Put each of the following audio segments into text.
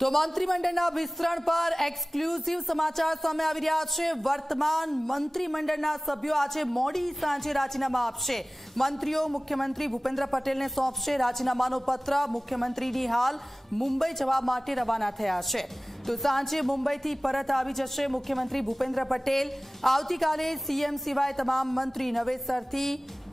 તો મંત્રીમંડળના વિસ્તરણ પર એક્સક્લુઝિવ સમાચાર સામે આવી રહ્યા છે. વર્તમાન મંત્રીમંડળના સભ્યો આજે મોડી સાંજે રાજીનામા આપશે. મંત્રીઓ, મુખ્યમંત્રી ભૂપેન્દ્ર પટેલને સોંપશે. રાજીનામાનો પત્ર મુખ્યમંત્રીની હાલ મુંબઈ જવા માટે રવાના થયા છે. તો સાંજે મુંબઈથી પરત આવી જશે મુખ્યમંત્રી ભૂપેન્દ્ર પટેલ. આવતીકાલે સીએમ સિવાય તમામ મંત્રી નવેસરથી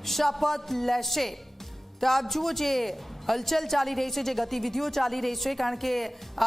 શપથ લેશે. તો આપ જુઓ જે હલચલ ચાલી રહી છે, જે ગતિવિધિઓ ચાલી રહી છે, કારણ કે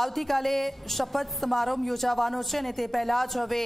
આવતીકાલે શપથ સમારંભ યોજાવાનો છે અને તે પહેલાં જ હવે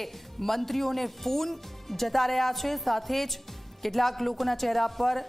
મંત્રીઓને ફોન જતા રહ્યા છે. સાથે જ કેટલાક લોકોના ચહેરા પર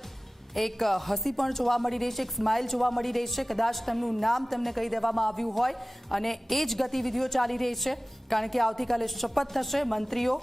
એક હસી પણ જોવા મળી રહી છે, એક સ્માઇલ જોવા મળી રહી છે. કદાચ તેમનું નામ તેમને કહી દેવામાં આવ્યું હોય અને એ જ ગતિવિધિઓ ચાલી રહી છે, કારણ કે આવતીકાલે શપથ થશે. મંત્રીઓ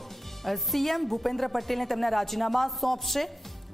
સીએમ ભૂપેન્દ્ર પટેલને તેમના રાજીનામા સોંપશે.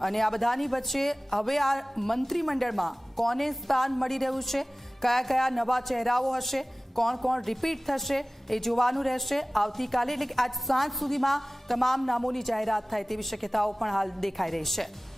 અને આ બધાની વચ્ચે હવે આ મંત્રીમંડળમાં કોને સ્થાન મળી રહ્યું છે? કયા કયા નવા ચહેરાઓ હશે? કોણ કોણ રિપીટ થશે? એ જોવાનું રહેશે આવતીકાલે, એટલે કે આજ સાંજ સુધીમાં તમામ નામોની જાહેરાત થાય તેવી શક્યતાઓ પણ હાલ દેખાઈ રહી છે.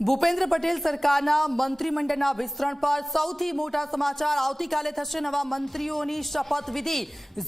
ભૂપેન્દ્ર પટેલ સરકારના મંત્રીમંડળના વિસ્તરણ પર સૌથી મોટા સમાચાર આવતીકાલે થશે. નવા મંત્રીઓની શપથવિધિ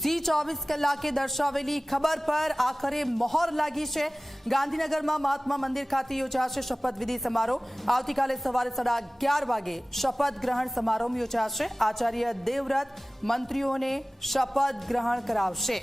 ઝી ચોવીસ કલાકે દર્શાવેલી ખબર પર આખરે મહોર લાગી છે. ગાંધીનગરમાં મહાત્મા મંદિર ખાતે યોજાશે શપથવિધિ સમારોહ. આવતીકાલે સવારે સાડા અગિયાર વાગે શપથ ગ્રહણ સમારોહ યોજાશે. આચાર્ય દેવવ્રત મંત્રીઓને શપથ ગ્રહણ કરાવશે.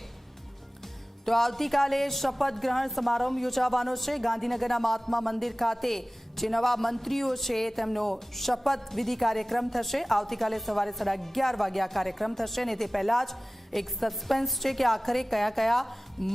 તો આવતીકાલે શપથ ગ્રહણ સમારંભ યોજાવાનો છે. ગાંધીનગરના મહાત્મા મંદિર ખાતે જે નવા મંત્રીઓ છે તેમનો શપથ વિધિ કાર્યક્રમ થશે. આવતીકાલે સવારે સાડા અગિયાર વાગે આ કાર્યક્રમ થશે અને તે પહેલાં જ એક સસ્પેન્સ છે કે આખરે કયા કયા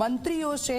મંત્રીઓ છે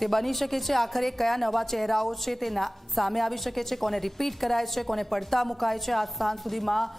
તે બની શકે છે. આખરે કયા નવા ચહેરાઓ છે તે સામે આવી શકે છે. કોને રિપીટ કરાય છે, કોને પડતા મુકાય છે. આ સાંજ સુધીમાં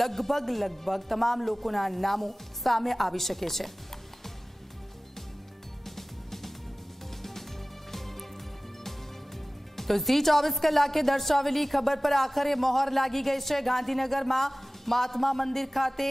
લગભગ લગભગ તમામ લોકોના નામો સામે આવી શકે છે. તો ઝી ચોવીસ કલાકે દર્શાવેલી ખબર પર આખરે મોહર લાગી ગઈ છે. ગાંધીનગરમાં મહાત્મા મંદિર ખાતે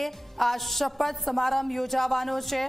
આ શપથ સમારંભ યોજાવાનો છે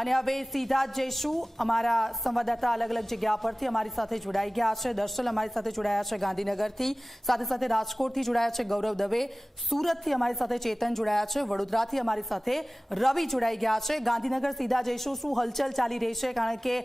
અને હવે સીધા જ જઈશું. અમારા સંવાદદાતા અલગ અલગ જગ્યા પરથી અમારી સાથે જોડાઈ ગયા છે. દર્શન અમારી સાથે જોડાયા છે ગાંધીનગરથી. સાથે સાથે રાજકોટથી જોડાયા છે ગૌરવ દવે. સુરતથી અમારી સાથે ચેતન જોડાયા છે. વડોદરાથી અમારી સાથે રવિ જોડાઈ ગયા છે. ગાંધીનગર સીધા જઈશું. શું હલચલ ચાલી રહી છે? કારણ કે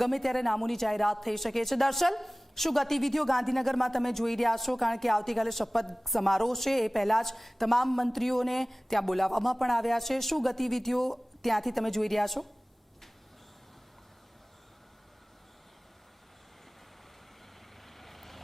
ગમે ત્યારે નામોની જાહેરાત થઈ શકે છે. દર્શલ? શું ગતિવિધિઓ ગાંધીનગરમાં તમે જોઈ રહ્યા છો? કારણ કે આવતીકાલે શપથ સમારોહ છે. એ પહેલા જ તમામ મંત્રીઓને ત્યાં બોલાવવામાં પણ આવ્યા છે. શું ગતિવિધિઓ ત્યાંથી તમે જોઈ રહ્યા છો?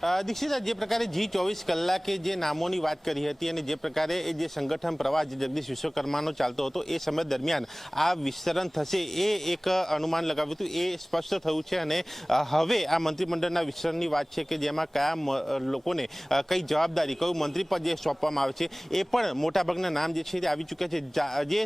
દીક્ષિતા, જે પ્રકારે જી ચોવીસ કલાકે જે નામોની વાત કરી હતી અને જે પ્રકારે એ જે સંગઠન પ્રવાહ જે જગદીશ વિશ્વકર્માનો ચાલતો હતો, એ સમય દરમિયાન આ વિસ્તરણ થશે એ એક અનુમાન લગાવ્યું હતું. એ સ્પષ્ટ થયું છે અને હવે આ મંત્રીમંડળના વિસ્તરણની વાત છે કે જેમાં કયા લોકોને કઈ જવાબદારી, કયું મંત્રી પદ જે સોંપવામાં આવે છે, એ પણ મોટાભાગના નામ જે છે તે આવી ચૂક્યા છે. જે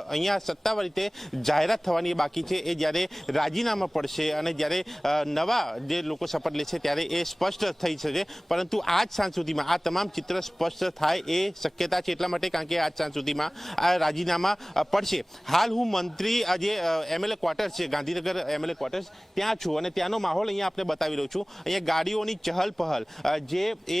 અહીંયા સત્તાવાર રીતે જાહેરાત થવાની બાકી છે, એ જ્યારે રાજીનામા પડશે અને જ્યારે નવા જે લોકો શપથ લેશે ત્યારે એ સ્પષ્ટ થઈ છે પરંતુ આજ સાંજ સુધીમાં આ તમામ ચિત્ર સ્પષ્ટ થાય એ શક્યતા છે એટલા માટે કારણ કે આજ સાંજ સુધીમાં આ રાજીનામા પડશે. હાલ હું મંત્રી જે એમએલએ ક્વાર્ટર્સ છે, ગાંધીનગર એમએલએ ક્વાર્ટર્સ, ત્યાં છું અને ત્યાંનો માહોલ અહીંયા આપણે બતાવી રહ્યો છું. અહીંયા ગાડીઓની ચહલ પહલ જે એ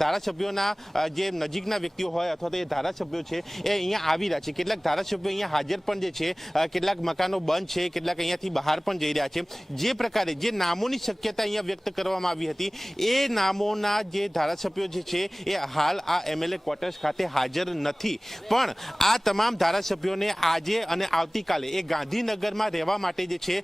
ધારાસભ્યોના જે નજીકના વ્યક્તિઓ હોય અથવા તો એ ધારાસભ્યો છે, એ અહીંયા આવી રહ્યા છે. કેટલાક ધારાસભ્યો અહીંયા હાજર પણ જે છે કેટલાક મકાનો બંધ છે, કેટલાક અહીંયાથી બહાર પણ જઈ રહ્યા છે. જે પ્રકારે જે નામોની શક્યતા અહીંયા વ્યક્ત કરવામાં આવી હતી એ નામોના જે ધારાસભ્યો જે છે એ હાલ આ એમએલએ ક્વાર્ટર્સ ખાતે હાજર નથી. પણ આ તમામ ધારાસભ્યોને આજે અને આવતીકાલે એ ગાંધીનગરમાં રહેવા માટે જે છે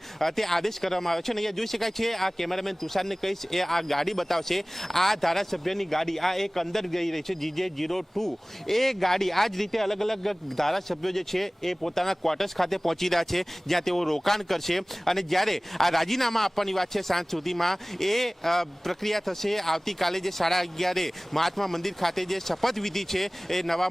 તે આદેશ કરવામાં આવ્યો છે. અને અહીંયા જોઈ શકાય છે આ કેમેરામેન તુષારને કહીશ એ આ ગાડી બતાવશે. આ ધારાસભ્યની ગાડી આ એક અંદર ગઈ રહી છે જીજે જીરો ટુ. એ ગાડી આ જ રીતે અલગ અલગ ધારાસભ્યો જે છે એ પોતાના ક્વાર્ટર્સ ખાતે પહોંચી રહ્યા છે જ્યાં તેઓ રોકાણ કરશે. અને જ્યારે આ રાજીનામા આપવાની વાત છે સાંજ સુધીમાં એ અ, પ્રક્રિયા થશે. આવતીકાલે જે સાડા અગિયારે મહાત્મા મંદિર ખાતે જે શપથવિધિ છે એ નવા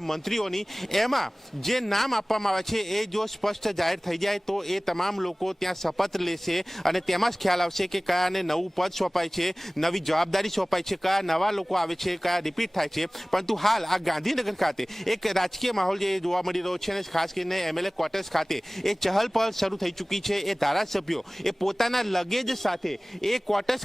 મંત્રીઓની, એમાં જે નામ આપવામાં આવે છે એ જો સ્પષ્ટ જાહેર થઈ જાય તો એ તમામ લોકો ત્યાં શપથ લેશે અને તેમાં જ ખ્યાલ આવશે કે કયાને નવું પદ સોંપાય છે, નવી જવાબદારી સોંપાય છે, કયા નવા લોકો આવે છે, કયા રિપીટ થાય છે. પરંતુ હાલ આ ગાંધીનગર ખાતે એક રાજકીય માહોલ જે જોવા મળી રહ્યો છે અને ખાસ કરીને એમએલએ ક્વાર્ટર્સ ખાતે એ ચહલ પહલ શરૂ થઈ ચૂકી છે. એ ધારાસભ્યો એ પોતાના લગેજ સાથે એ ક્વાર્ટર્સ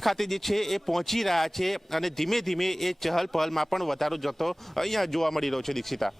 ખાતે જે છે એ પહોંચી રહ્યા છે અને ધીમે ધીમે એ ચહલ પહલમાં પણ વધારો જતો અહીંયા જોવા મળી રહ્યો છે, દીક્ષિતા.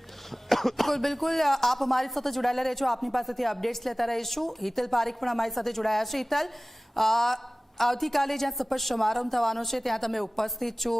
બિલકુલ બિલકુલ. આપ અમારી સાથે જોડાયેલા રહેજો. આપની પાસેથી અપડેટ્સ લેતા રહીશું. હિતલ પારેખ પણ અમારી સાથે જોડાયા છે. હિતલ આવતીકાલે જ્યાં શપથ સમારંભ થવાનો છે, ત્યાં તમે ઉપસ્થિત છો.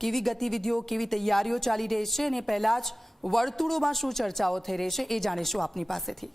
કેવી ગતિવિધિઓ, કેવી તૈયારીઓ ચાલી રહી છે અને પહેલા જ વર્તુળોમાં શું ચર્ચાઓ થઈ રહી છે એ જાણીશું આપની પાસેથી.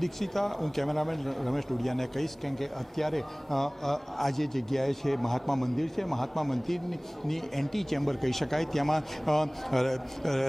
દીક્ષિતા, હું કેમેરામેન રમેશ ટુડિયાને કહીશ કેમ કે અત્યારે આ જે જગ્યાએ છે મહાત્મા મંદિર છે, મહાત્મા મંદિરની એન્ટી ચેમ્બર કહી શકાય. તેમાં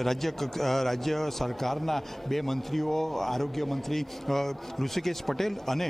રાજ્ય રાજ્ય સરકારના બે મંત્રીઓ, આરોગ્ય મંત્રી ઋષિકેશ પટેલ અને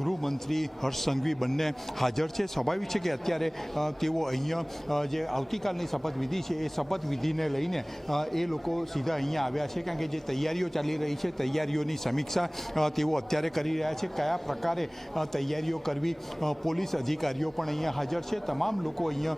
ગૃહમંત્રી હર્ષ સંઘવી બંને હાજર છે. સ્વાભાવિક છે કે અત્યારે તેઓ અહીંયા જે આવતીકાલની શપથવિધિ છે એ શપથવિધિને લઈને એ લોકો સીધા અહીંયા આવ્યા છે. કારણ કે જે તૈયારીઓ ચાલી રહી છે, તૈયારીઓની સમીક્ષા અ, તેઓ અત્યારે કરી રહ્યા છે. કયા પ્રકારે તૈયારીઓ કરવી પોલીસ અધિકારીઓ પણ અહીંયા હાજર છે. તમામ લોકો અહીંયા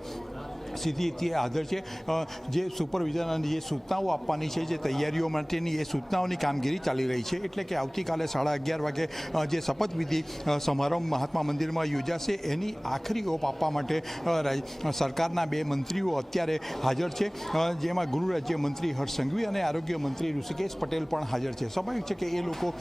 સીધી હાજર છે જે સુપરવિઝન અને જે સૂચનાઓ આપવાની છે, જે તૈયારીઓ માટેની એ સૂચનાઓની કામગીરી ચાલી રહી છે, એટલે કે આવતીકાલે સાડા અગિયાર વાગે જે શપથવિધિ સમારંભ મહાત્મા મંદિરમાં યોજાશે, એની આખરી ઓપ આપવા માટે સરકારના બે મંત્રીઓ અત્યારે હાજર છે જેમાં ગૃહ રાજ્ય મંત્રી હર્ષ સંઘવી અને આરોગ્ય મંત્રી ઋષિકેશ પટેલ પણ હાજર છે. સ્વાભાવિક છે કે એ લોકો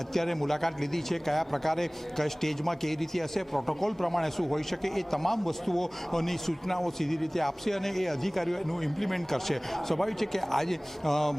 અત્યારે મુલાકાત લીધી છે, કયા પ્રકારે, કયા સ્ટેજમાં કેવી રીતે હશે, પ્રોટોકોલ પ્રમાણે શું હોઈ શકે, એ તમામ વસ્તુઓની સૂચનાઓ સીધી રીતે આપશે અને એ અધિકારીઓ એનું ઇમ્પ્લિમેન્ટ કરશે. સ્વાભાવિક છે કે આજે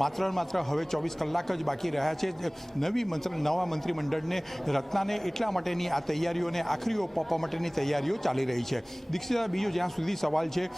માત્ર માત્ર હવે ચોવીસ કલાક જ બાકી રહ્યા છે. નવી મંત્ર, નવા મંત્રીમંડળને રચનાને એટલા માટેની આ તૈયારીઓને, આખરી ઓપ આપવા માટેની તૈયારીઓ ચાલી રહી છે. દીક્ષિતા, બીજો જ્યાં સુધી સવાલ છે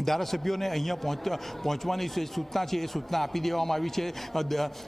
ધારાસભ્યોને અહીંયા પહોંચ, પહોંચવાની સૂચના છે, એ સૂચના આપી દેવામાં આવી છે.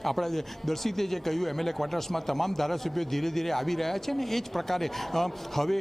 આપણા દર્શિતે જે કહ્યું એમએલએ ક્વાર્ટર્સમાં તમામ ધારાસભ્યો ધીરે ધીરે આવી રહ્યા છે ને એ જ પ્રકારે હવે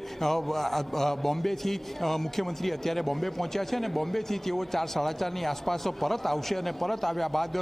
બોમ્બેથી મુખ્યમંત્રી અત્યારે બોમ્બે પહોંચ્યા છે અને બોમ્બેથી તેઓ ચાર સાડા ચારની આસપાસ પરત આવશે અને પરત આવ્યા બાદ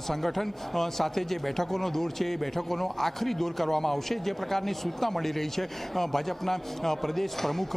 સંગઠન સાથે જે બેઠકોનો દોર છે, એ બેઠકોનો આખરી દોર કરવામાં આવશે. જે પ્રકારની સૂચના મળી રહી છે ભાજપના પ્રદેશ પ્રમુખ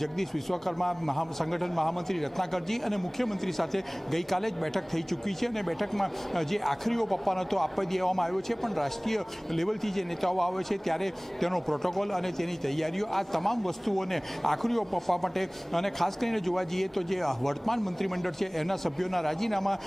જગદીશ વિશ્વકર્મા, મહા, સંગઠન મહામંત્રી રત્નાકરજી અને મુખ્યમંત્રી સાથે ગઈકાલે જ બેઠક થઈ ચૂકી છે અને બેઠકમાં જે આખરીઓ પપ્પાનો તો આપી દેવામાં આવ્યો છે, પણ રાષ્ટ્રીય લેવલથી જે નેતાઓ આવે છે, ત્યારે તેનો પ્રોટોકોલ અને તેની તૈયારીઓ, આ તમામ વસ્તુઓને આખરીઓ પપ્પા માટે અને ખાસ કરીને જોવા જઈએ તો જે વર્તમાન મંત્રીમંડળ છે, એના સભ્યોના રાજીનામા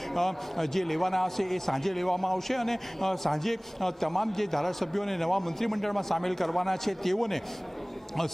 જે લેવાના હશે એ સાંજે લેવામાં આવશે અને સાંજે તમામ જે ધારાસભ્યોને નવા મંત્રીમંડળમાં સામેલ કરવાના છે, તેઓને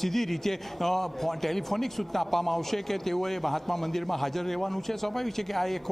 સીધી રીતે ટેલિફોનિક સૂચના આપવામાં આવશે કે તેઓએ મહાત્મા મંદિરમાં હાજર રહેવાનું છે. સ્વાભાવિક છે કે આ એક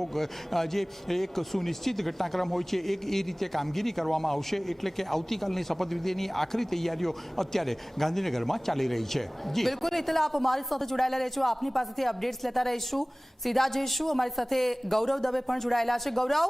જે એક સુનિશ્ચિત ઘટનાક્રમ હોય છે, એક એ રીતે કામગીરી કરવામાં આવશે એટલે કે આવતીકાલની શપથવિધિની આખરી તૈયારીઓ અત્યારે ગાંધીનગરમાં ચાલી રહી છે. જી. બિલકુલ એટલે આપ અમારી સાથે જોડાયેલા રહેજો. આપની પાસેથી અપડેટ્સ લેતા રહીશું. સીધા જઈશું. અમારી સાથે ગૌરવ દવે પણ જોડાયેલા છે. ગૌરવ?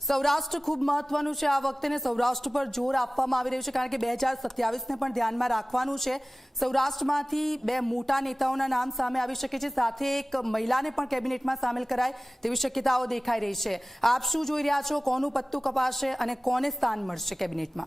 સૌરાષ્ટ્ર ખૂબ મહત્વનું છે. આ વખતે ને સૌરાષ્ટ્ર પર જોર આપવામાં આવી રહ્યું છે કારણ કે બે હજાર સત્યાવીસને પણ ધ્યાનમાં રાખવાનું છે. સૌરાષ્ટ્રમાંથી બે મોટા નેતાઓના નામ સામે આવી શકે છે. સાથે એક મહિલાને પણ કેબિનેટમાં સામેલ કરાય તેવી શક્યતાઓ દેખાઈ રહી છે. આપ શું જોઈ રહ્યા છો? કોનું પત્તું કપાશે અને કોને સ્થાન મળશે કેબિનેટમાં?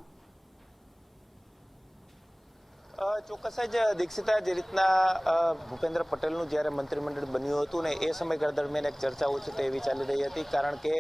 ચોક્કસ જ દીક્ષિતા જે રીતના ભૂપેન્દ્ર પટેલનું જ્યારે મંત્રીમંડળ બન્યું હતું ને એ સમયગાળા દરમિયાન એક ચર્ચાઓ છે તે એવી ચાલી રહી હતી, કારણ કે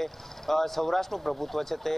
સૌરાષ્ટ્રનું પ્રભુત્વ છે તે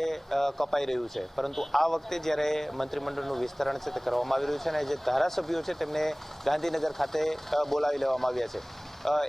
કપાઈ રહ્યું છે. પરંતુ આ વખતે જ્યારે મંત્રીમંડળનું વિસ્તરણ છે તે કરવામાં આવી રહ્યું છે અને જે ધારાસભ્યો છે તેમને ગાંધીનગર ખાતે બોલાવી લેવામાં આવ્યા છે.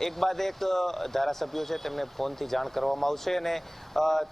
એક બાદ એક ધારાસભ્યો છે તેમને ફોનથી જાણ કરવામાં આવશે અને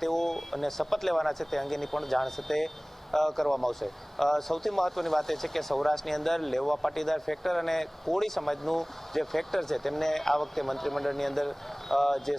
તેઓને શપથ લેવાના છે તે અંગેની પણ જાણ છે તે કરવામાં આવશે. સૌથી મહત્વની વાત એ છે કે સૌરાષ્ટ્રની અંદર લેવા પાટીદાર ફેક્ટર અને કોળી સમાજનું જે ફેક્ટર છે, તેમને આ વખતે મંત્રીમંડળની અંદર જે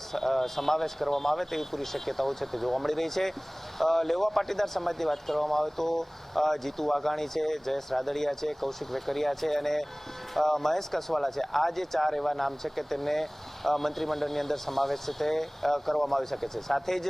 સમાવેશ કરવામાં આવે તેવી પૂરી શક્યતાઓ છે તે જોવા મળી રહી છે. લેવા પાટીદાર સમાજની વાત કરવામાં આવે તો જીતુ વાઘાણી છે જયેશ રાદડિયા છે કૌશિક વેકરિયા છે અને મહેશ કસવાલા છે. આ જે ચાર એવા નામ છે કે તેમને મંત્રીમંડળની અંદર સમાવેશ છે તે કરવામાં આવી શકે છે. સાથે જ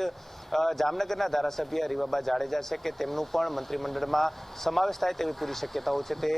જામનગરના ધારાસભ્ય રીવાબા જાડેજા છે કે તેમનું પણ મંત્રીમંડળમાં સમાવેશ થાય તેવી પૂરી શક્યતાઓ છે તે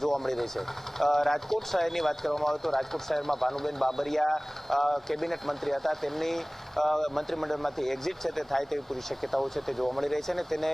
જોવા મળી રહી છે. રાજકોટ શહેરની વાત કરવામાં આવે તો રાજકોટ શહેરમાં ભાનુબેન બાબરિયા અ, કેબિનેટ મંત્રી હતા, તેમની મંત્રીમંડળમાંથી એક્ઝિટ છે તે થાય તેવી પૂરી શક્યતાઓ છે તે જોવા મળી રહી છે અને તેને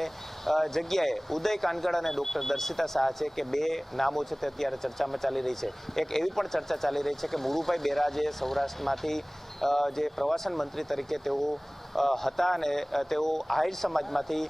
જગ્યાએ ઉદય કાનગડ અને ડૉક્ટર દર્શિતા શાહ છે કે બે નામો છે તે અત્યારે ચર્ચામાં ચાલી રહી છે. એક એવી પણ ચર્ચા ચાલી રહી છે કે મુરુભાઈ બેરા જે સૌરાષ્ટ્રમાંથી જે પ્રવાસન મંત્રી તરીકે તેઓ હતા અને તેઓ આહિર સમાજમાંથી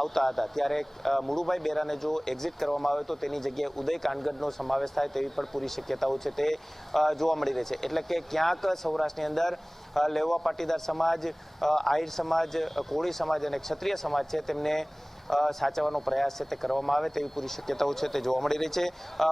આવતા હતા. ત્યારે મુળુભાઈ બેરાને જો એક્ઝિટ કરવામાં આવે તો તેની જગ્યાએ ઉદય કાનગડનો સમાવેશ થાય તેવી પણ પૂરી શક્યતાઓ છે તે જોવા મળી રહી છે. એટલે કે ક્યાંક સૌરાષ્ટ્રની અંદર લેવા પાટીદાર સમાજ આહિર સમાજ કોળી સમાજ અને ક્ષત્રિય સમાજ છે તેમને સાચવવાનો પ્રયાસ છે તે કરવામાં આવે તેવી પૂરી શક્યતાઓ છે તે જોવા મળી રહી છે.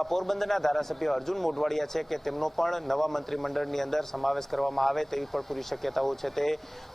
પોરબંદરના ધારાસભ્ય અર્જુન મોઢવાડિયા છે કે તેમનો પણ નવા મંત્રીમંડળની અંદર સમાવેશ કરવામાં આવે તેવી પણ પૂરી શક્યતાઓ છે તે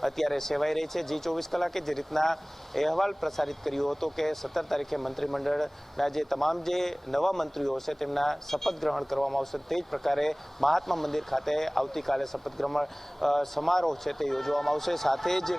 અત્યારે સેવાઈ રહી છે. જી ચોવીસ કલાકે જે રીતના અહેવાલ પ્રસારિત કર્યો હતો કે સત્તર તારીખે મંત્રીમંડળના જે તમામ જે નવા મંત્રીઓ છે તેમના શપથ ગ્રહણ કરવામાં આવશે તે જ પ્રકારે મહાત્મા મંદિર ખાતે આવતીકાલે શપથ ગ્રહણ સમારોહ છે તે યોજવામાં આવશે. સાથે જ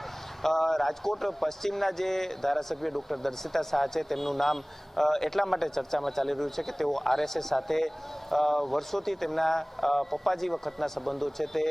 રાજકોટ પશ્ચિમના જે ધારાસભ્ય ડોક્ટર દર્શિતા શાહ છે, તેમનું નામ એટલા માટે ચર્ચામાં ચાલી રહ્યું છે કે તેઓ આરએસએસ સાથે વર્ષોથી તેમના પપ્પાજી વખતના સંબંધો છે તે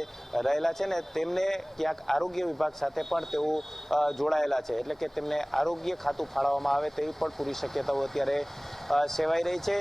રહેલા છે ને તેમને ક્યાંક આરોગ્ય વિભાગ સાથે પણ તેઓ જોડાયેલા છે. એટલે કે તેમને આરોગ્ય ખાતું ફાળવવામાં આવે તેવી પણ પૂરી શક્યતાઓ અત્યારે સેવાઈ રહી છે.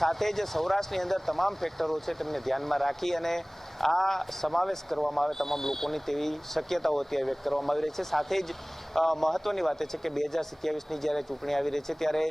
સાથે જ સૌરાષ્ટ્રની અંદર તમામ ફેક્ટરો છે તેમને ધ્યાનમાં રાખી અને આ સમાવેશ કરવામાં આવે તમામ લોકોની તેવી શક્યતાઓ અત્યારે વ્યક્ત કરવામાં આવી રહી છે. સાથે જ મહત્વની વાત એ છે કે બે હજાર સિત્યાવીસની જ્યારે ચૂંટણી આવી રહી છે ત્યારે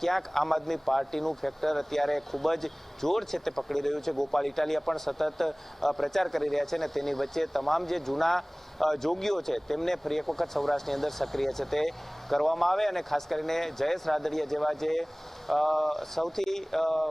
ક્યાંક આમ આદમી પાર્ટીનું ફેક્ટર અત્યારે ખૂબ જ જોર છે તે પકડી રહ્યું છે. ગોપાલ ઇટાલિયા પણ સતત પ્રચાર કરી રહ્યા છે અને તેની વચ્ચે તમામ જે જૂના જોગીઓ છે, તેમને ફરી એક વખત સૌરાષ્ટ્રની અંદર સક્રિય છે તે કરવામાં આવે અને ખાસ કરીને જયેશ રાદડિયા જેવા જે સૌથી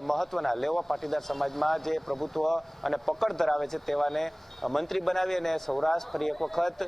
મહત્વના લેવા પાટીદાર સમાજમાં જે પ્રભુત્વ અને પકડ ધરાવે છે તેવાને મંત્રી બનાવી અને સૌરાષ્ટ્ર ફરી એક વખત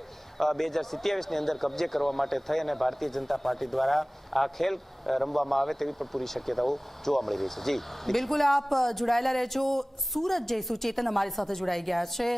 બે હજાર સિત્યાવીસની અંદર કબજે કરવા માટે થઈ અને ભારતીય જનતા પાર્ટી દ્વારા આ ખેલ રમવામાં આવે તેવી પણ પૂરી શક્યતાઓ જોવા મળી રહી છે. જી. બિલકુલ આપ જોડાયેલા રહેજો. સુરત જઈશું ચેતન અમારી સાથે જોડાઈ ગયા છે.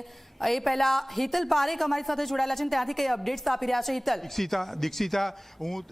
એ પહેલા હિતલ પારેખ અમારી સાથે જોડાયેલા છે ત્યાંથી કઈ અપડેટ્સ આપી રહ્યા છે હિતલ? દીક્ષિતા દીક્ષિતા હું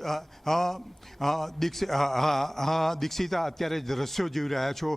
દીક્ષિતા અત્યારે દ્રશ્યો જોઈ રહ્યા છો.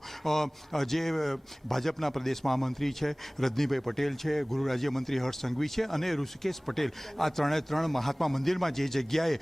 જે ભાજપના પ્રદેશ મહામંત્રી છે રજનીભાઈ પટેલ છે ગૃહ રાજ્યમંત્રી હર્ષ સંઘવી છે અને ઋષિકેશ પટેલ. આ ત્રણે ત્રણ મહાત્મા મંદિરમાં જે જગ્યાએ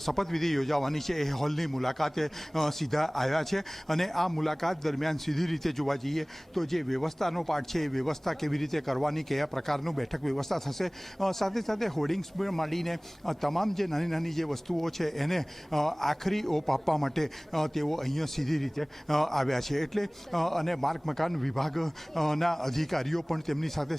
શપથવિધિ યોજાવાની છે એ હોલની મુલાકાતે સીધા આવ્યા છે અને આ મુલાકાત દરમિયાન સીધી રીતે જોવા જઈએ તો જે વ્યવસ્થાનો પાઠ છે એ વ્યવસ્થા કેવી રીતે કરવાની કયા પ્રકારનું બેઠક વ્યવસ્થા થશે સાથે સાથે હોર્ડિંગ્સ માંડીને તમામ જે નાની નાની જે વસ્તુઓ છે એને આખરી ઓપ આપવા માટે તેઓ અહીંયા સીધી રીતે આવ્યા છે. એટલે અને માર્ગ મકાન વિભાગના અધિકારીઓ પણ તેમની સાથે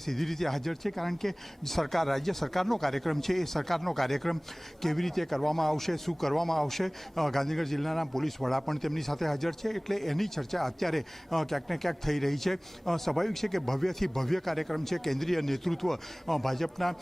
સીધી રીતે હાજર છે કારણ કે સરકાર રાજ્ય સરકારનો કાર્યક્રમ છે. એ સરકારનો કાર્યક્રમ કેવી રીતે કરવામાં આવશે શું કરવામાં આવશે અ, ગાંધીનગર જિલ્લાના પોલીસ વડા પણ તેમની સાથે હાજર છે એટલે એની ચર્ચા અત્યારે ક્યાંક ને ક્યાંક થઈ રહી છે. સ્વાભાવિક છે કે ભવ્યથી ભવ્ય કાર્યક્રમ છે. કેન્દ્રીય નેતૃત્વ ભાજપના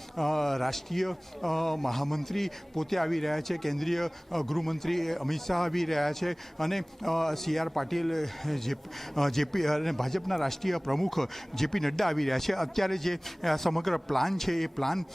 રાષ્ટ્રીય મહામંત્રી પોતે આવી રહ્યા છે. કેન્દ્રીય ગૃહમંત્રી અમિત શાહ આવી રહ્યા છે અને સી આર પાટીલ જેપી અને ભાજપના રાષ્ટ્રીય પ્રમુખ જેપી નડ્ડા આવી રહ્યા છે. અત્યારે જે સમગ્ર પ્લાન છે, એ પ્લાન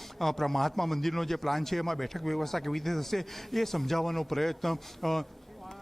મહાત્મા મંદિરનો જે પ્લાન છે, એમાં બેઠક વ્યવસ્થા કેવી રીતે થશે એ સમજાવવાનો પ્રયત્ન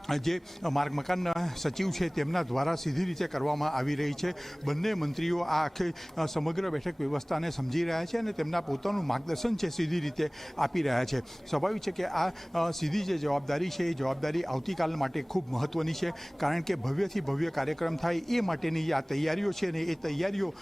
જે માર્ગ મકાનના સચિવ છે તેમના દ્વારા સીધી રીતે કરવામાં આવી રહી છે. બંને મંત્રીઓ આ આખી સમગ્ર બેઠક વ્યવસ્થાને સમજી રહ્યા છે અને તેમના પોતાનું માર્ગદર્શન છે સીધી રીતે આપી રહ્યા છે. સ્વાભાવિક છે કે આ સીધી જે જવાબદારી છે, એ જવાબદારી આવતીકાલ માટે ખૂબ મહત્ત્વની છે, કારણ કે ભવ્યથી ભવ્ય કાર્યક્રમ થાય એ માટેની આ તૈયારીઓ છે ને એ તૈયારીઓ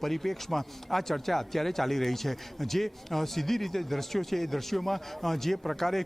પરિપ્રેક્ષમાં આ ચર્ચા અત્યારે ચાલી રહી છે. જે સીધી રીતે દ્રશ્યો છે એ દ્રશ્યોમાં જે પ્રકારે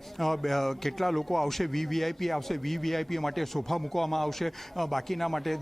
કેટલા લોકો આવશે વીવીઆઈપી આવશે વીવીઆઈપી માટે સોફા મૂકવામાં આવશે. બાકીના માટે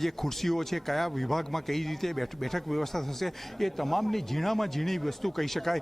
જે ખુરશીઓ છે, કયા વિભાગમાં કઈ રીતે બેઠ- બેઠક વ્યવસ્થા થશે, એ તમામની ઝીણામાં ઝીણી વસ્તુ કહી શકાય.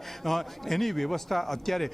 એની વ્યવસ્થા અત્યારે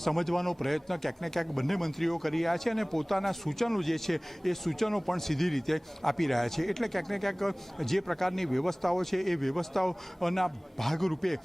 સમજવાનો પ્રયત્ન ક્યાંક ને ક્યાંક બંને મંત્રીઓ કરી રહ્યા છે અને પોતાના સૂચનો જે છે, એ સૂચનો પણ સીધી રીતે આપી રહ્યા છે. એટલે ક્યાંક ને ક્યાંક જે પ્રકારની વ્યવસ્થાઓ છે, એ વ્યવસ્થાઓના ભાગરૂપે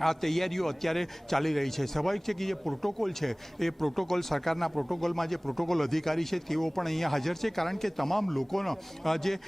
આ તૈયારીઓ અત્યારે ચાલી રહી છે. સ્વાભાવિક છે કે જે પ્રોટોકોલ છે, એ પ્રોટોકોલ સરકારના પ્રોટોકોલમાં જે પ્રોટોકોલ અધિકારી છે તેઓ પણ અહીંયા હાજર છે કારણ કે તમામ લોકોનો જે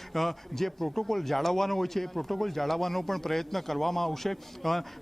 જે પ્રોટોકોલ જાળવવાનો હોય છે, એ પ્રોટોકોલ જાળવવાનો પણ પ્રયત્ન કરવામાં આવશે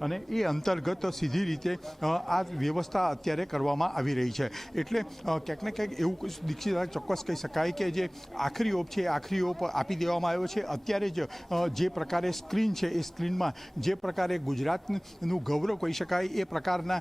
અને એ અંતર્ગત સીધી રીતે આ વ્યવસ્થા અત્યારે કરવામાં આવી રહી છે. એટલે ક્યાંક ને ક્યાંક એવું દીક્ષિત ચોક્કસ કહી શકાય કે જે આખરી ઓપ છે આખરી ઓપ આપી દેવામાં આવ્યો છે. અત્યારે જ જે પ્રકારે સ્ક્રીન છે, એ સ્ક્રીનમાં જે પ્રકારે ગુજરાતનું નું ગૌરવ કહી શકાય. એ પ્રકારના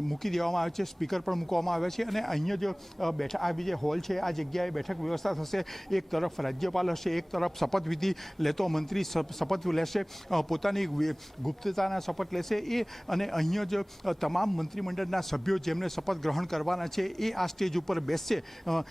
મૂકી દેવામાં આવે છે, સ્પીકર પણ મૂકવામાં આવે છે અને અહીંયા જો બેઠા આ જે હોલ છે, આ જગ્યાએ બેઠક વ્યવસ્થા થશે. એક તરફ રાજ્યપાલ હશે, એક તરફ શપથવિધિ લેતો મંત્રી શપ- શપથ લેશે પોતાની ગુપ્તતાના શપથ લેશે. એ અને અહીંયા જ તમામ મંત્રીમંડળના સભ્યો જેમને શપથ ગ્રહણ કરવાના છે, એ આ સ્ટેજ ઉપર બેસશે.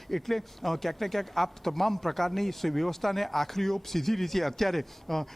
એટલે ક્યાંક ને ક્યાંક આ તમામ પ્રકારની વ્યવસ્થાને આખરી ઓપ સીધી રીતે અત્યારે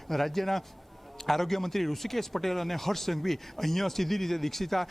રાજ્યના આરોગ્ય મંત્રી ઋષિકેશ પટેલ અને હર્ષ સંઘવી અહીંયા સીધી રીતે દીક્ષિતા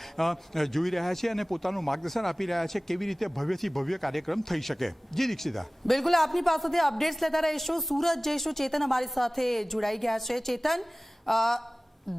જોઈ રહ્યા છે અને પોતાનું માર્ગદર્શન આપી રહ્યા છે કેવી રીતે ભવ્યથી ભવ્ય કાર્યક્રમ થઈ શકે. જી દીક્ષિતા. બિલકુલ, આપની પાસેથી અપડેટ્સ લેતા રહીશું. સુરત જઈશું ચેતન અમારી સાથે જોડાઈ ગયા છે. ચેતન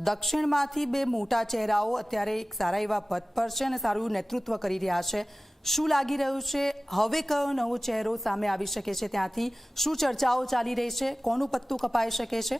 દક્ષિણમાંથી બે મોટા ચહેરાઓ અત્યારે એક સારા એવા પદ પર છે અને સારું નેતૃત્વ કરી રહ્યા છે. શું લાગી રહ્યું છે? હવે કયો નવો ચહેરો સામે આવી શકે છે? ત્યાંથી શું ચર્ચાઓ ચાલી રહી છે? કોનું પત્તું કપાઈ શકે છે?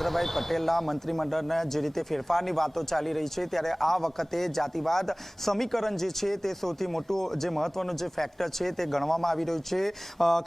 ભૂપેન્દ્રભાઈ પટેલના મંત્રીમંડળના જે રીતે ફેરફારની વાતો ચાલી રહી છે ત્યારે આ વખતે જાતિવાદ સમીકરણ જે છે તે સૌથી મોટું જે મહત્વનું જે ફેક્ટર છે તે ગણવામાં આવી રહ્યું છે.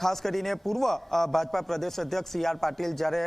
ખાસ કરીને પૂર્વ ભાજપા પ્રદેશ અધ્યક્ષ સી આર પાટીલ જ્યારે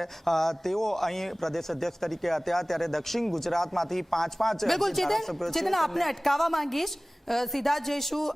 તેઓ અહીં પ્રદેશ અધ્યક્ષ તરીકે હતા ત્યારે દક્ષિણ ગુજરાતમાંથી પાંચ પાંચ બિલકુલ ચેતન ચેતન આપને અટકાવવા માંગીશ. સીધા જઈશું.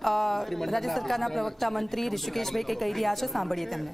રાજ્ય સરકારના પ્રવક્તા મંત્રી ઋષિકેશભાઈ કઈ કહી રહ્યા છે? સાંભળીએ તેમને.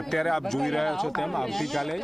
અત્યારે આપ જોઈ રહ્યા છો તેમ આવતીકાલે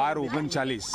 બાર ઓગણચાલીસ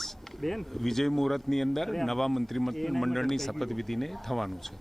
વિજય મુહૂર્તની અંદર નવા મંત્રીમંડળની શપથવિધિને થવાનું છે.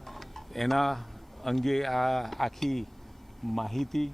એના અંગે આ આખી માહિતી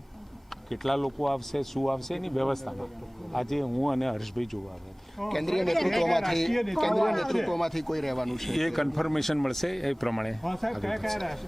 કેટલા લોકો આવશે શું આવશે એની વ્યવસ્થામાં. આજે હું અને હર્ષભાઈ જોવા આવ્યા. કેન્દ્રીય નેતૃત્વમાંથી કેન્દ્રીય નેતૃત્વમાંથી કોઈ રહેવાનું છે? એ કન્ફર્મેશન મળશે એ પ્રમાણે.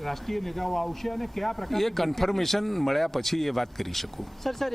રાષ્ટ્રીય નેતાઓ આવશે અને કયા પ્રકાર એ કન્ફર્મેશન મળ્યા પછી એ વાત કરી શકું. Sir sir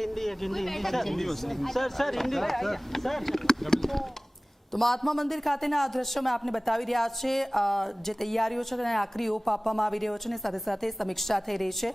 sir Hindi sir તો મહાત્મા મંદિર ખાતેના આ દ્રશ્યમાં આપને બતાવી રહ્યા છે. જે તૈયારીઓ છે તેને આખરી ઓપ આપવામાં આવી રહ્યો છે અને સાથે સાથે સમીક્ષા થઈ રહી છે.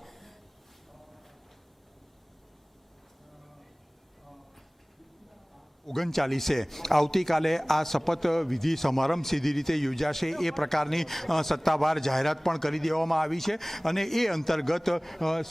ઓગણચાલીસે. આવતીકાલે આ શપથ વિધિ સમારંભ સીધી રીતે યોજાશે એ પ્રકારની સત્તાવાર જાહેરાત પણ કરી દેવામાં આવી છે અને એ અંતર્ગત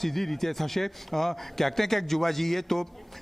સીધી રીતે થશે. ક્યાંક ને ક્યાંક જોવા જઈએ તો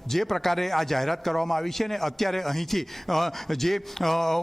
જે પ્રકારે આ જાહેરાત કરવામાં આવી છે ને અત્યારે અહીંથી જે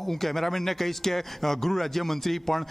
હું કેમેરામેનને કહીશ કે ગૃહ રાજ્યમંત્રી પણ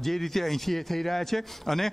જે રીતે અહીંથી એ થઈ રહ્યા છે અને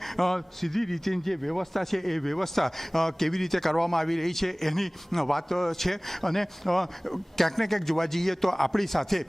સીધી રીતેની જે વ્યવસ્થા છે એ વ્યવસ્થા કેવી રીતે કરવામાં આવી રહી છે એની વાત છે અને ક્યાંક ને ક્યાંક જોવા જઈએ તો આપણી સાથે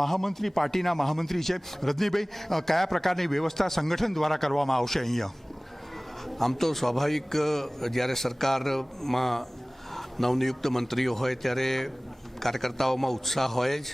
મહામંત્રી, પાર્ટીના મહામંત્રી છે. રજનીભાઈ કયા પ્રકારની વ્યવસ્થા સંગઠન દ્વારા કરવામાં આવશે અહીંયા? આમ તો સ્વાભાવિક જ્યારે સરકારમાં નવનિયુક્ત મંત્રીઓ હોય ત્યારે કાર્યકર્તાઓમાં ઉત્સાહ હોય જ.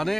અને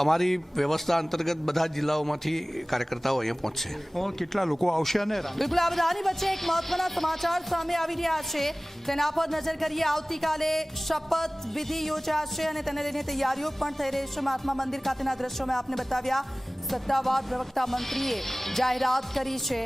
અમારી વ્યવસ્થા અંતર્ગત બધા જિલ્લાઓમાંથી કાર્યકર્તાઓ અહીંયા પહોંચશે. કેટલા લોકો આવશે અને બિલકુલ આ બધાની વચ્ચે એક મહત્વના સમાચાર સામે આવી રહ્યા છે. તેના પર નજર કરીએ આવતીકાલે શપથ વિધિ યોજાશે અને તેને લઈને તૈયારીઓ પણ થઈ રહી છે. મહાત્મા મંદિર ખાતેના દ્રશ્યો મેં આપને બતાવ્યા. સત્તાવાર પ્રવક્તા મંત્રીએ જાહેરાત કરી છે.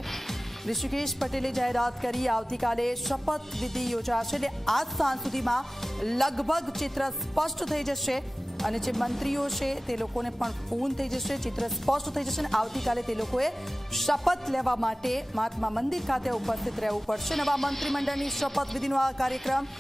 ઋષિકેશ પટેલે જાહેરાત કરી, આવતીકાલે શપથવિધિ યોજાશે એટલે આજ સાંજ સુધીમાં લગભગ ચિત્ર સ્પષ્ટ થઈ જશે અને જે મંત્રીઓ છે તે લોકોને પણ ફોન થઈ જશે, ચિત્ર સ્પષ્ટ થઈ જશે અને આવતીકાલે તે લોકોએ શપથ લેવા માટે મહાત્મા મંદિર ખાતે ઉપસ્થિત રહેવું પડશે. નવા મંત્રીમંડળની શપથવિધિનો આ કાર્યક્રમ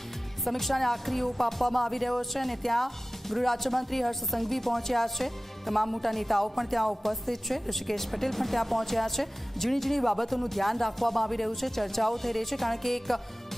સમીક્ષાને આખરી ઓપ આપવામાં આવી રહ્યો છે અને ત્યાં ગૃહ રાજ્યમંત્રી હર્ષ સંઘવી પહોંચ્યા છે. તમામ મોટા નેતાઓ પણ ત્યાં ઉપસ્થિત છે. ઋષિકેશ પટેલ પણ ત્યાં પહોંચ્યા છે. ઝીણી ઝીણી બાબતોનું ધ્યાન રાખવામાં આવી રહ્યું છે. ચર્ચાઓ થઈ રહી છે કારણ કે એક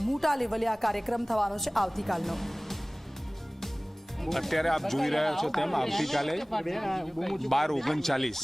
મોટા લેવલે આ કાર્યક્રમ થવાનો છે આવતીકાલનો. અત્યારે આપ જોઈ રહ્યા છો તેમ આવતીકાલે બાર ઓગણચાલીસ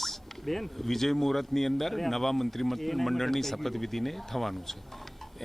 વિજય મુહૂર્તની અંદર નવા મંત્રીમંડળની શપથવિધિને થવાનું છે.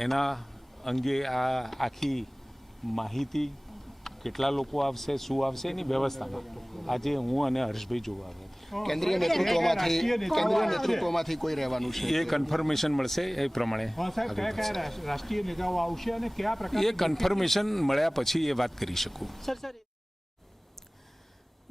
એના અંગે આ આખી માહિતી કેટલા લોકો આવશે શું આવશે એની વ્યવસ્થા આજે હું અને હર્ષભાઈ જોવા આવ્યા કેન્દ્રીય નેતૃત્વમાંથી કેન્દ્રીય નેતૃત્વમાંથી કોઈ રહેવાનું છે? એ કન્ફર્મેશન મળશે એ પ્રમાણે રાષ્ટ્રીય નેતાઓ આવશે અને કયા પ્રકાર એ કન્ફર્મેશન મળ્યા પછી એ વાત કરી શકું. સર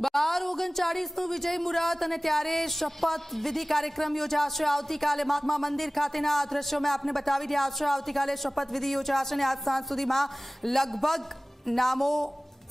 બાર ઓગણચાળીસનું વિજય મુહૂર્ત અને ત્યારે શપથ વિધિ કાર્યક્રમ યોજાશે. આવતીકાલે મહાત્મા મંદિર ખાતેના આ દ્રશ્યો મેં આપને બતાવી રહ્યા છે. આવતીકાલે શપથ વિધિ યોજાશે અને આજ સાંજ સુધીમાં લગભગ નામો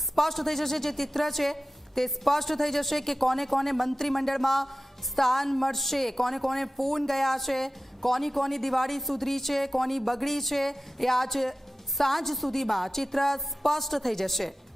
સ્પષ્ટ થઈ જશે. જે ચિત્ર છે તે સ્પષ્ટ થઈ જશે કે કોને કોને મંત્રીમંડળમાં સ્થાન મળશે. કોને કોને ફોન ગયા છે? કોની કોની દિવાળી સુધરી છે? કોની બગડી છે? એ આજ સાંજ સુધીમાં ચિત્ર સ્પષ્ટ થઈ જશે.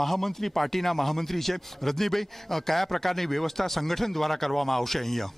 મહામંત્રી પાર્ટીના મહામંત્રી છે. રજનીભાઈ કયા પ્રકારની વ્યવસ્થા સંગઠન દ્વારા કરવામાં આવશે અહીંયા?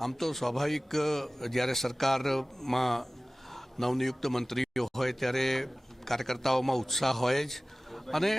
આમ તો સ્વાભાવિક જ્યારે સરકારમાં નવનિયુક્ત મંત્રીઓ હોય ત્યારે કાર્યકર્તાઓમાં ઉત્સાહ હોય જ. અને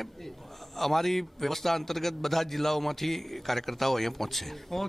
અમારી વ્યવસ્થા અંતર્ગત બધા જ જિલ્લાઓમાંથી કાર્યકર્તાઓ અહીંયા પહોંચશે.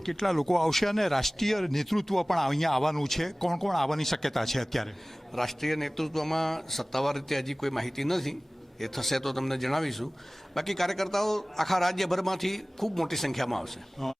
કેટલા લોકો આવશે અને રાષ્ટ્રીય નેતૃત્વ પણ અહીંયા આવવાનું છે? કોણ કોણ આવવાની શક્યતા છે અત્યારે? રાષ્ટ્રીય નેતૃત્વમાં સત્તાવાર રીતે હજી કોઈ માહિતી નથી. એ થશે તો તમને જણાવીશું. બાકી કાર્યકર્તાઓ આખા રાજ્યભરમાંથી ખૂબ મોટી સંખ્યામાં આવશે.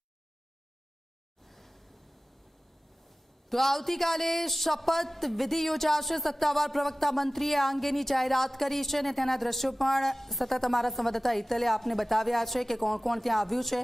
તો આવતીકાલે શપથ વિધિ યોજાશે. સત્તાવાર પ્રવક્તા મંત્રીએ આ અંગેની જાહેરાત કરી છે અને તેના દ્રશ્યો પણ સતત અમારા સંવાદદાતા હિતલે આપને બતાવ્યા છે કે કોણ કોણ ત્યાં આવ્યું છે.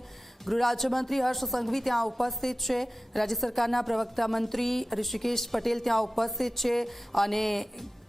ગૃહ રાજ્યમંત્રી હર્ષ સંઘવી ત્યાં ઉપસ્થિત છે. રાજ્ય સરકારના પ્રવક્તા મંત્રી ઋષિકેશ પટેલ ત્યાં ઉપસ્થિત છે અને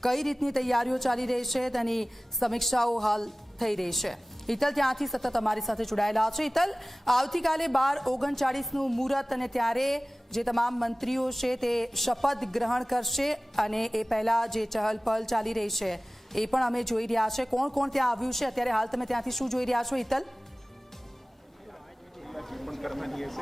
કઈ રીતની તૈયારીઓ ચાલી રહી છે તેની સમીક્ષાઓ હાલ થઈ રહી છે. હિતલ ત્યાંથી સતત અમારી સાથે જોડાયેલા છે. હિતલ, આવતીકાલે બાર ઓગણચાળીસનું મુહૂર્ત અને ત્યારે જે તમામ મંત્રીઓ છે તે શપથ ગ્રહણ કરશે અને એ પહેલા જે ચહલ પહલ ચાલી રહી છે એ પણ અમે જોઈ રહ્યા છે. કોણ કોણ ત્યાં આવ્યું છે? અત્યારે હાલ તમે ત્યાંથી શું જોઈ રહ્યા છો હિતલ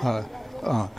હા હા.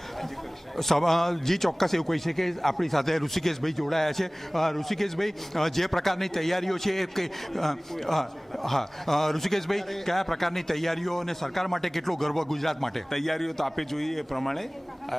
સવા- જી ચોક્કસ એવું કહી છે કે આપણી સાથે ઋષિકેશભાઈ જોડાયા છે. ઋષિકેશભાઈ જે પ્રકારની તૈયારીઓ છે એ કે હા હા ઋષિકેશભાઈ કયા પ્રકારની તૈયારીઓ અને સરકાર માટે કેટલો ગર્વ ગુજરાત માટે? તૈયારીઓ તો આપે જોઈએ એ પ્રમાણે.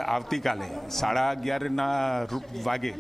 આવતીકાલે સાડા અગિયારના રૂપ વાગે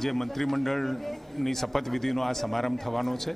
જે મંત્રીમંડળની શપથવિધિનો આ સમારંભ થવાનો છે.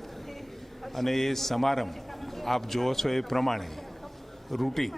અને એ સમારંભ આપ જુઓ છો એ પ્રમાણે રૂટીન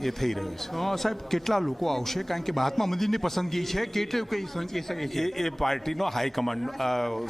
એ થઈ રહ્યું છે. સાહેબ કેટલા લોકો આવશે? કારણ કે મહાત્મા મંદિરની પસંદગી છે. કેટલું કઈ સંખ્યા શકે છે? એ પાર્ટીનો હાઈકમાન્ડ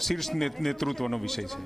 શીર્ષ નેતૃત્વનો વિષય છે.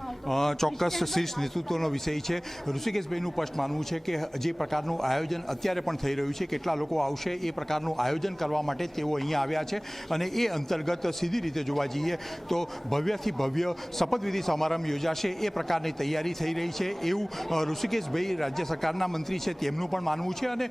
ચોક્કસ શીર્ષ નેતૃત્વનો વિષય છે. ઋષિકેશભાઈનું સ્પષ્ટ માનવું છે કે જે પ્રકારનું આયોજન અત્યારે પણ થઈ રહ્યું છે કેટલા લોકો આવશે એ પ્રકારનું આયોજન કરવા માટે તેઓ અહીંયા આવ્યા છે. અને એ અંતર્ગત સીધી રીતે જોવા જઈએ તો ભવ્યથી ભવ્ય શપથવિધિ સમારંભ યોજાશે. એ પ્રકારની તૈયારી થઈ રહી છે. એવું ઋષિકેશભાઈ રાજ્ય સરકારના મંત્રી છે. તેમનું પણ માનવું છે અને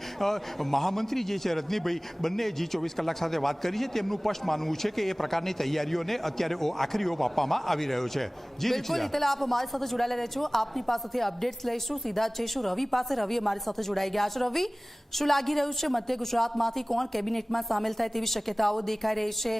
મહામંત્રી જે છે રજનીભાઈ બંને જી ચોવીસ કલાક સાથે વાત કરી છે તેમનું સ્પષ્ટ માનવું છે કે એ પ્રકારની તૈયારીઓને અત્યારે ઓ- આખરી ઓપ આપવામાં આવી રહ્યો છે. જી બિલકુલ. આપ અમારી સાથે જોડાયેલા રહેજો. આપની પાસેથી અપડેટ્સ લઈશું. સીધા જઈશું. રવિ પાસે રવિ અમારી સાથે જોડાઈ ગયા છે. રવિ શું લાગી રહ્યું છે? મધ્ય ગુજરાતમાંથી કોણ કેબિનેટમાં સામેલ થાય તેવી શક્યતાઓ દેખાઈ રહી છે?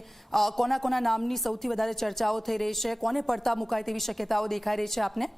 કોના કોના નામની સૌથી વધારે ચર્ચાઓ થઈ રહી છે? કોને પડતા મુકાય તેવી શક્યતાઓ દેખાઈ રહી છે આપને?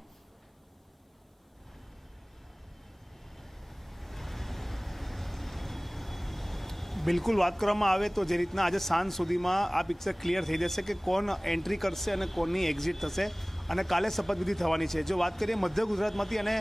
બિલકુલ વાત કરવામાં આવે તો જે રીતના આજે સાંજ સુધીમાં આ પિક્ચર ક્લિયર થઈ જશે કે કોણ એન્ટ્રી કરશે અને કોની એક્ઝિટ થશે અને કાલે શપથવિધિ થવાની છે. જો વાત કરીએ મધ્ય ગુજરાતમાંથી અને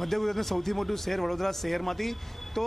મધ્ય ગુજરાતનું સૌથી મોટું શહેર વડોદરા શહેરમાંથી, તો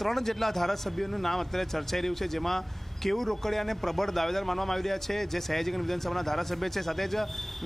ત્રણ જેટલા ધારાસભ્યોનું નામ અત્યારે ચર્ચાઈ રહ્યું છે, જેમાં કેવું રોકડિયાને પ્રબળ દાવેદાર માનવામાં આવી રહ્યા છે, જે સયાજીગંજ વિધાનસભાના ધારાસભ્ય છે, સાથે જ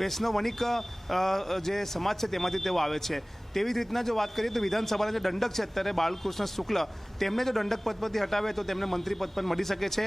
વૈષ્ણવ વણિક જે સમાજ છે તેમાંથી તેઓ આવે છે. તેવી જ રીતના જો વાત કરીએ તો વિધાનસભાના જે દંડક છે, અત્યારે બાલકૃષ્ણ શુક્લ, તેમને જો દંડક પદ પરથી હટાવે તો તેમને મંત્રી પદ પણ મળી શકે છે.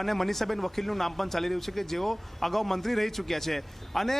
અને મનીષાબેન વકીલનું નામ પણ ચાલી રહ્યું છે કે જેઓ અગાઉ મંત્રી રહી ચૂક્યા છે. અને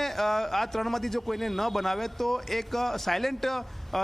આ ત્રણમાંથી જો કોઈને ન બનાવે તો એક સાયલેન્ટ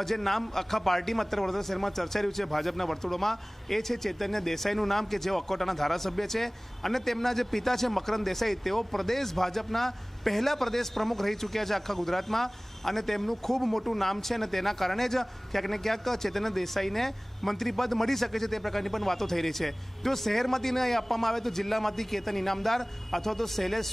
જે નામ આખા પાર્ટીમાં અત્યારે વડોદરા શહેરમાં ચર્ચાઈ રહ્યું છે ભાજપના વર્તુળોમાં, એ છે ચૈતન્ય દેસાઈનું નામ કે જેઓ અકોટાના ધારાસભ્ય છે. અને તેમના જે પિતા છે, મકરંદ દેસાઈ, તેઓ પ્રદેશ ભાજપના પહેલા પ્રદેશ પ્રમુખ રહી ચૂક્યા છે આખા ગુજરાતમાં. અને તેમનું ખૂબ મોટું નામ છે અને તેના કારણે જ ક્યાંક ને ક્યાંક ચેતન દેસાઈને મંત્રીપદ મળી શકે છે તે પ્રકારની પણ વાતો થઈ રહી છે. જો શહેરમાંથી નહીં આપવામાં આવે તો જિલ્લામાંથી કેતન ઇનામદાર અથવા તો શૈલેષ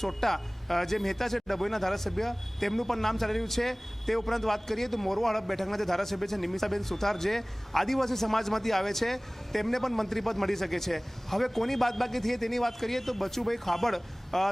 સોટ્ટા જે મહેતા છે ડભોઈના ધારાસભ્ય, તેમનું પણ નામ ચાલી રહ્યું છે. તે ઉપરાંત વાત કરીએ તો મોરવા હડપ બેઠકના જે ધારાસભ્ય છે નિમિષાબેન સુથાર જે આદિવાસી સમાજમાંથી આવે છે, તેમને પણ મંત્રીપદ મળી શકે છે. હવે કોની બાદબાકી થઈ તેની વાત કરીએ તો બચુભાઈ ખાબડ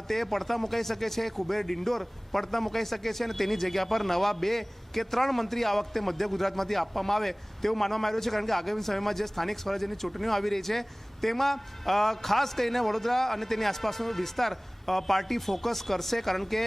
તે પડતા મુકાઈ શકે છે, કુબેર ડિંડોર પડતા મુકાઈ શકે છે અને તેની જગ્યા પર નવા બે કે ત્રણ મંત્રી આ વખતે મધ્ય ગુજરાતમાંથી આપવામાં આવે તેવું માનવામાં આવ્યું છે, કારણ કે આગામી સમયમાં જે સ્થાનિક સ્વરાજ્યની ચૂંટણીઓ આવી રહી છે, તેમાં ખાસ કરીને વડોદરા અને તેની આસપાસનો વિસ્તાર પાર્ટી ફોકસ કરશે, કારણ કે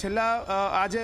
છેલ્લા આ જે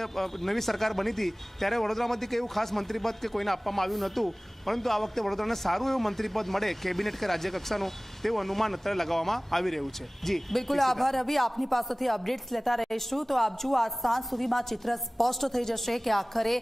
નવી સરકાર બની હતી, ત્યારે વડોદરામાંથી કે એવું ખાસ મંત્રીપદ કે કોઈને આપવામાં આવ્યું નહોતું. પરંતુ આ વખતે વડોદરાને સારું એવું મંત્રીપદ મળે કેબિનેટ કે રાજ્ય કક્ષાનું તેવું અનુમાન અત્યારે લગાવવામાં આવી રહ્યું છે. જી બિલકુલ આભાર રવિ. આપની પાસેથી અપડેટ્સ લેતા રહીશું. તો આપ જુઓ આજ સાંજ સુધીમાં ચિત્ર સ્પષ્ટ થઈ જશે કે આખરે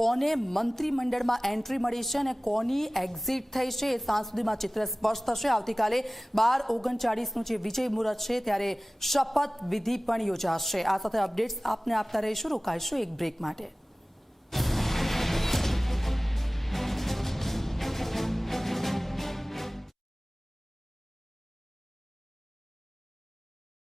કોને મંત્રીમંડળમાં એન્ટ્રી મળી છે અને કોની એક્ઝિટ થઈ છે એ સાંજ સુધીમાં ચિત્ર સ્પષ્ટ થશે. આવતીકાલે બાર ઓગણચાળીસનું જે વિજય મુહૂર્ત છે ત્યારે શપથ વિધિ પણ યોજાશે. આ સાથે અપડેટ્સ આપને આપતા રહીશું. રોકાઈશું એક બ્રેક માટે.